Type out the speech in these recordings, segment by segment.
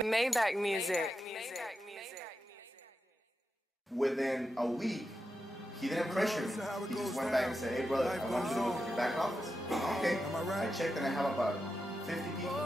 Maybach music. Within a week, he didn't pressure me. He just went back and said, "Hey, brother, I want you to look at your back office." Okay. I checked and I have about 50 people.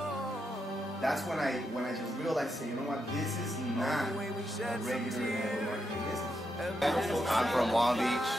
That's when I when I just realized, say, you know what, this is not a regular network marketing business. I'm from Long Beach.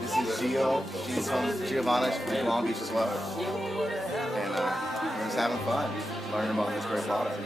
This is Gio. Gio's from Giovanni from Long Beach as well. And uh, we're just having fun, learning about this great product.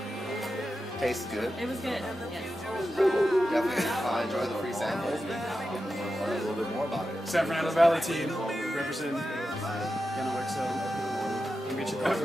Tastes good. It was good. Yes. Definitely uh, enjoy the free samples learn a little bit more about it. San Fernando Valley team representing NOXL.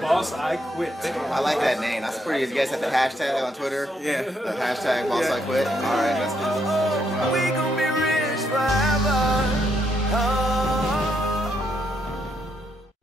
Boss, I quit. I like that name. That's pretty. You guys have the hashtag on Twitter? Yeah. The hashtag Boss I Quit? All right, that's good.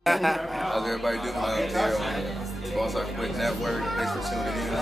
How's everybody doing uh, out there? Boss I Quit Network. Thanks for tuning in.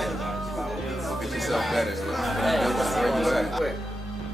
Go get yourself better. Where you at?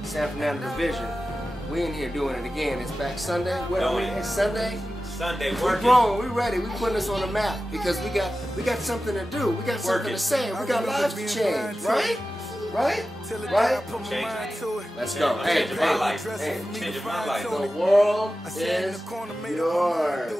San Fernando Division. We in here doing it again. It's back Sunday. What are we? It's Sunday. Sunday We working. grown. We ready. We putting this on the map because we got we got something to do. We got something Working. to say. We got lives to change. Right? Right? Right? Let's go. Hey, Changing my hey, life. hey. Changing my life. The world is yours.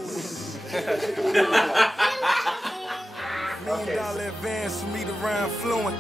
Million dollar advance for me to rhyme fluent.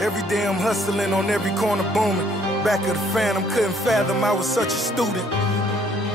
Every day I'm hustling on every corner booming. Back of the phantom, couldn't fathom I was such a student.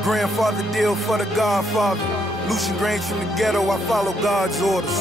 Grandfather deal for the Godfather. Lucian Grainge from the ghetto, I follow God's orders.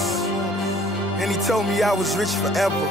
And he told me I was rich forever.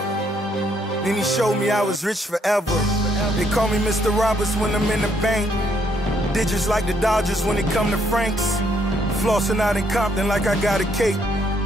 Then he showed me I was rich forever. They call me Mr. Roberts when I'm in the bank. Digits like the Dodgers when it come to Franks. Flossing out in Compton like I got a cake.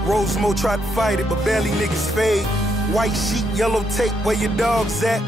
Rosemo tried to fight it, but barely niggas fade. White sheet, yellow tape, where your dogs at?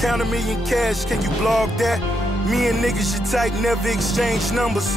Count a million cash, can you blog that? Me and niggas you type, never exchange numbers.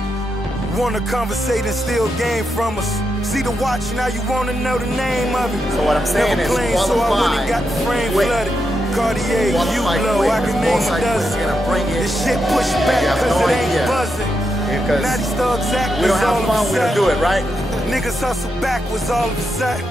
Wanna conversate and steal game from us. See the watch, now you wanna know the name of it. So what I'm saying Never is claimed, so I went and got the frame quit. flooded. Cartier, you blow, I can name a dozen. This shit push back cause no it ain't idea. buzzing. Because Now these thugs act we don't have fun, we don't do it, right? Niggas hustle backwards all of a sudden.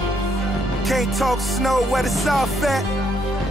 Can't talk snow where the south at.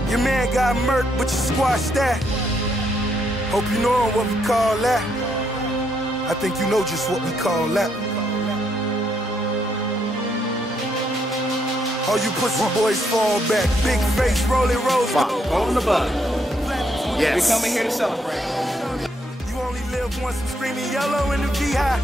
Your man got murked, but you squashed that. Hope you know what we call that. I think you know just what we call that. All you pussy boys fall back. Big face, rolling rolls. On the bug. Yes. We coming here to celebrate. Once, I'm screaming yellow in the VI.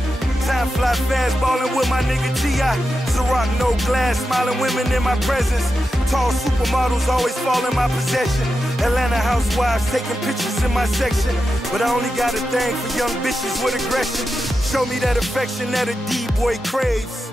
Time fly fast, ballin' with my nigga T.I. Ciroc, no glass, smiling women in my presence. Tall supermodels always fall in my possession. Atlanta housewives taking pictures in my section. But I only got a thing for young bitches with aggression. Show me that affection that a D-boy craves.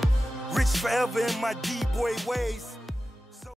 Rich forever in my D-boy ways.